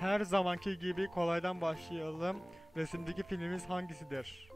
Her zamanki gibi kolaydan başlayalım. Resimdeki filmimiz hangisidir?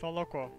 Salako.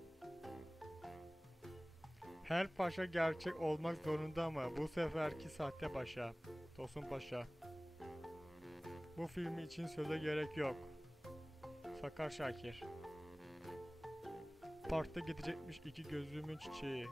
Her paşa gerçek olmak zorunda mı? Bu seferki sahte paşa. Tosun Paşa. Bu film için söze gerek yok. Sakar Şakir. Parkta gidecekmiş iki gözlümün çiçeği.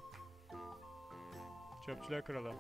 Çöpçüler Kralı.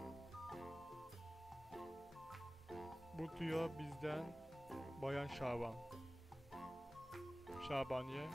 Bu tüyo bizden Bayan Şaban. Şabaniye.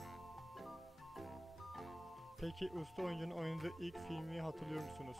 Peki usta oyuncunun oynadığı ilk filmi hatırlıyor musunuz?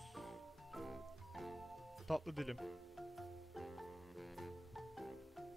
Tatlı Dilim.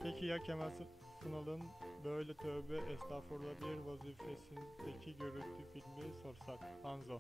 Peki ya Kemal Sun- Sunal'ın böyle tövbe estağfurullah bir vazifesindeki görüntü filmi sorsak? Hanzo.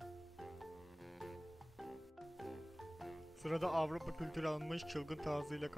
Sırada Avrupa kültürü almış çılgın tarzıyla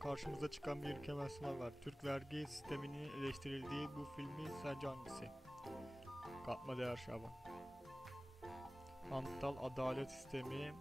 karşımıza çıkan bir Kemal Sunal var. Türk vergi sisteminin eleştirildiği bu filmi sence hangisi? Katma değer Şaban. Hantal adalet sistemi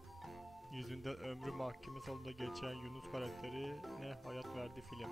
yüzünden ömrü mahkeme salonunda geçen Yunus karakteri ne hayat verdi film.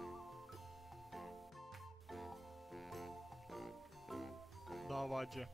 Davacı.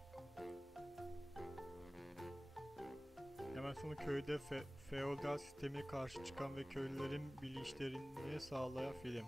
Sonra köyde fe feodal sistemi karşı çıkan ve köylülerin bilinçlerini sağlayan film.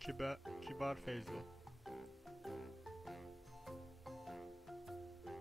Kibar, Kibar Feyzo.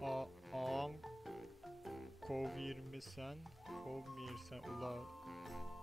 A ağam kovvirmesen, kovmirsen ula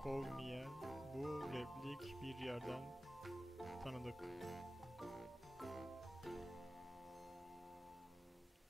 kovmeyen bu replik bir yerden tanıdık.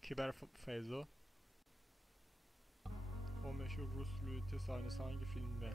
Kibar F- Feyzo. O meşhur Rus flütü sahnesi hangi filmde?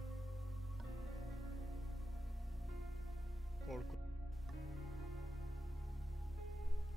Korku.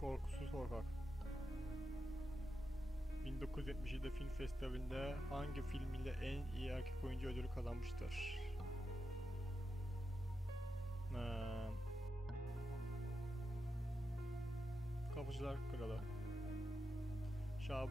Korkusuz Sokak. 1977'de film festivalinde hangi film ile en iyi erkek oyuncu ödülü kazanmıştır? Ee, Kapıcılar Kralı. Şab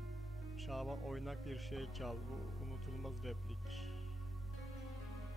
Şaban oynak bir şey çal. Bu unutulmaz replik.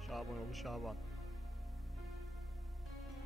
Şabanoğlu Şaban.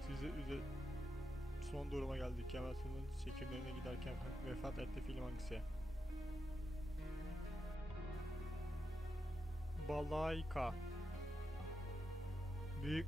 Sizi üze son duruma geldik. Kemal Sunal'ın çekimlerine giderken vefat etti film hangisi? Balayka. Büyük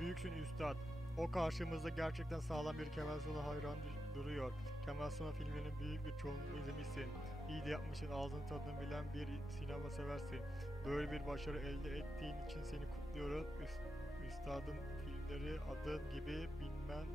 Büyüksün üstad. O karşımızda gerçekten sağlam bir Kemal Sunal hayran du- duruyor. Kemal Sunal filminin büyük bir çoğunluğunu izlemişsin. İyi de yapmışsın, ağzın tadını bilen bir sinema seversin. Böyle bir başarı elde ettiğin için seni kutluyorum. Üst, üstadın filmleri adın gibi bilmen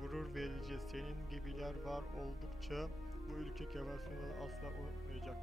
gurur verici. Senin gibiler var oldukça bu ülke Kemal Sunal'ı asla unutmayacak.